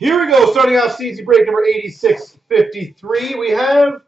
Here we go. Starting off CNC break number 8653, we have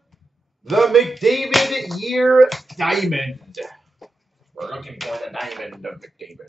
the McDavid Year Diamond. We're looking for the Diamond of McDavid.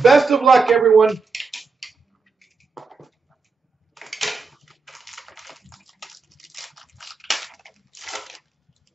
Best of luck, everyone.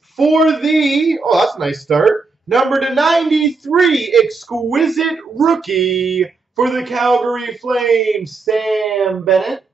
For the, oh, that's a nice start. Number to 93, exquisite rookie for the Calgary Flames, Sam Bennett.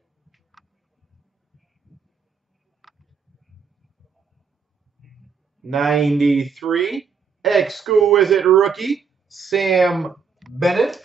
Ninety-three, exquisite rookie, Sam Bennett.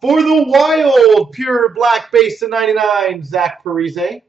For the Wild, pure black base to 99, Zach Parise.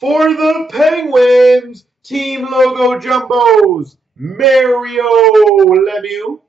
For the Penguins, team logo jumbos, Mario Lemieux.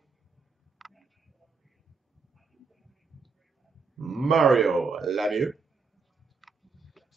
Mario Lemieux.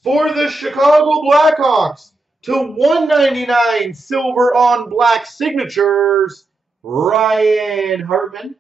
For the Chicago Blackhawks, to 199 silver on black signatures, Ryan Hartman.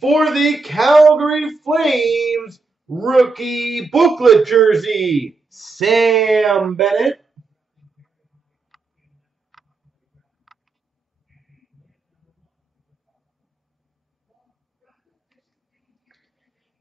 For the Calgary Flames, rookie booklet jersey, Sam Bennett.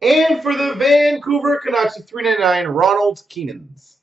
And for the Vancouver Canucks of 399, Ronald Kenins.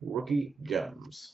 Rookie gems.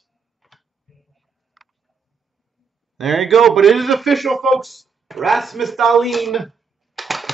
There you go. But it is official, folks. Rasmus Dahlin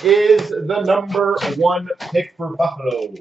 is the number one pick for Buffalo.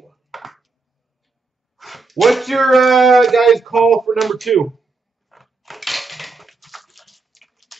What's your uh, guys' call for number two?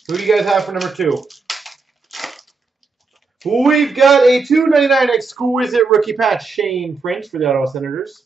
Who do you guys have for number two? We've got a 299 exquisite rookie patch, Shane Prince for the Ottawa Senators.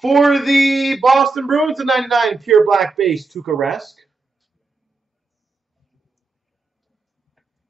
For the Boston Bruins, the 99 pure black base, Tuukka Rask.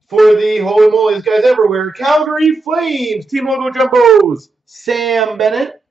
For the Holy Moly, this guy's everywhere. Calgary Flames, Team Logo Jumbos, Sam Bennett.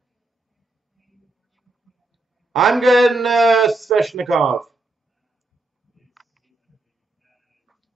I'm getting uh, Svechnikov.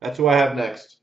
That's who I have next.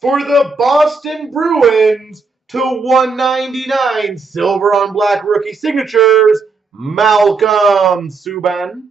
For the Boston Bruins, to 199 silver on black rookie signatures, Malcolm Subban.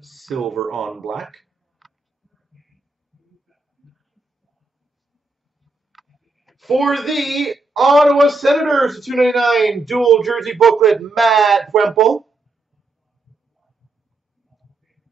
Silver on black. For the Ottawa Senators, 299 dual jersey booklet, Matt Puempel.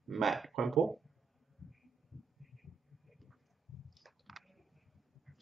Matt Puempel.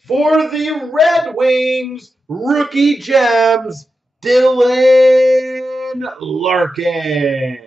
For the Red Wings, rookie gems, Dylan Larkin.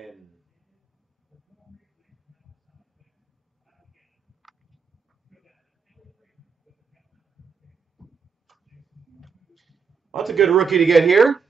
That's a good rookie to get here.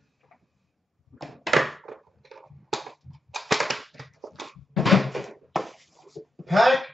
Pack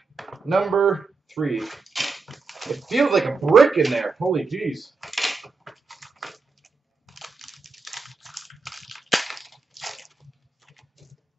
number three. It feels like a brick in there. Holy jeez.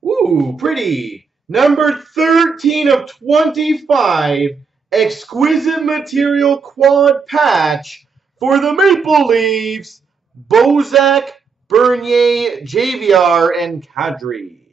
Ooh, pretty. Number 13 of 25. Exquisite material quad patch for the Maple Leafs. Bozak, Bernier, JVR, and Kadri.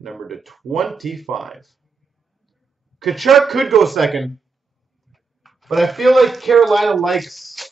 Number to 25. Tkachuk could go second. But I feel like Carolina likes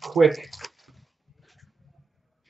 quick.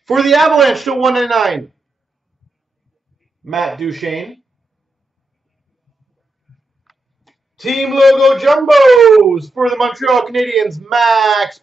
For the Avalanche to 109. Matt Duchene. Team logo jumbos for the Montreal Canadiens, Max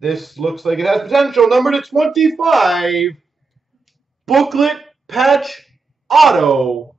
This looks like it has potential. Number to 25. Booklet Patch Auto.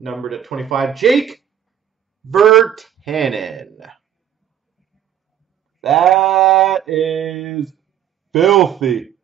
Number to 25. Jake Virtanen. That is filthy.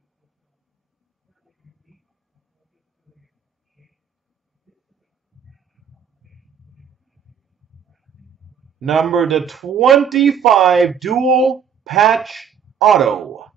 Number to 25, dual patch auto.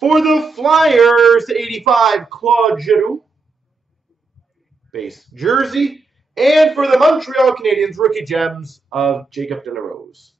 For the Flyers, 85, Claude Giroux. Base jersey. And for the Montreal Canadiens, rookie gems of Jacob De La Rose.